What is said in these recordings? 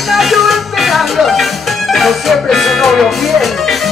está yo esperando, siempre sonó lo bien.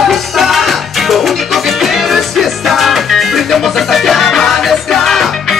conquistar. Lo único que quiero es fiesta. Brindemos hasta que amanezca.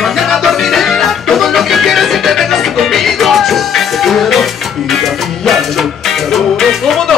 Mañana dormiré. Todo lo que quiero es que te vengas conmigo. Yo te quiero y también lo adoro. Todo mundo.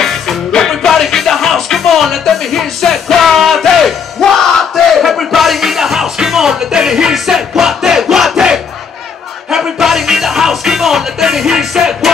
Everybody in the house, come on, let me hear you say cuate, cuate. Everybody in the house, come on, let me hear you say cuate, cuate. Everybody in the house, come on, let me hear you say cuate.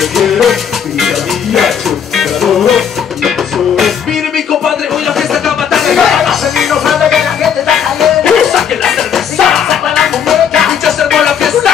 te quiero, vida mía, yo te adoro, mi tesoro. Mire mi compadre, hoy la fiesta acaba tan acá. Se vino grande que la gente está caliente. Saque la cerveza, saca la muñeca. Y ya se armó la fiesta.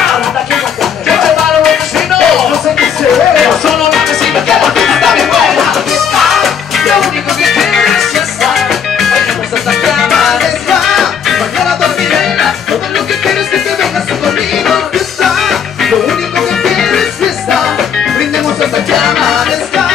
Que se va los vecinos. No sé qué se ve. Solo la vecina que la fiesta está bien buena. Lo único que quiero es fiesta. Vayamos hasta que amanezca. Mañana dormiré. Todo lo que quiero es que te vengas conmigo. juntos hasta que amanezca.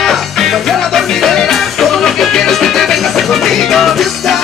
Mañana dormiré. Todo lo que quiero es que te vengas a conmigo Fiesta,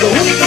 lo único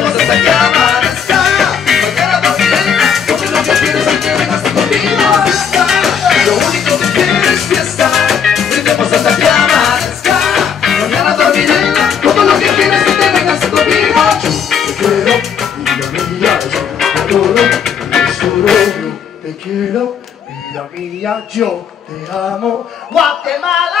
vida mía, yo te amo, Guatemala.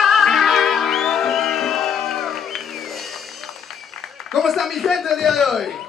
¿Cómo está mi gente el día de hoy?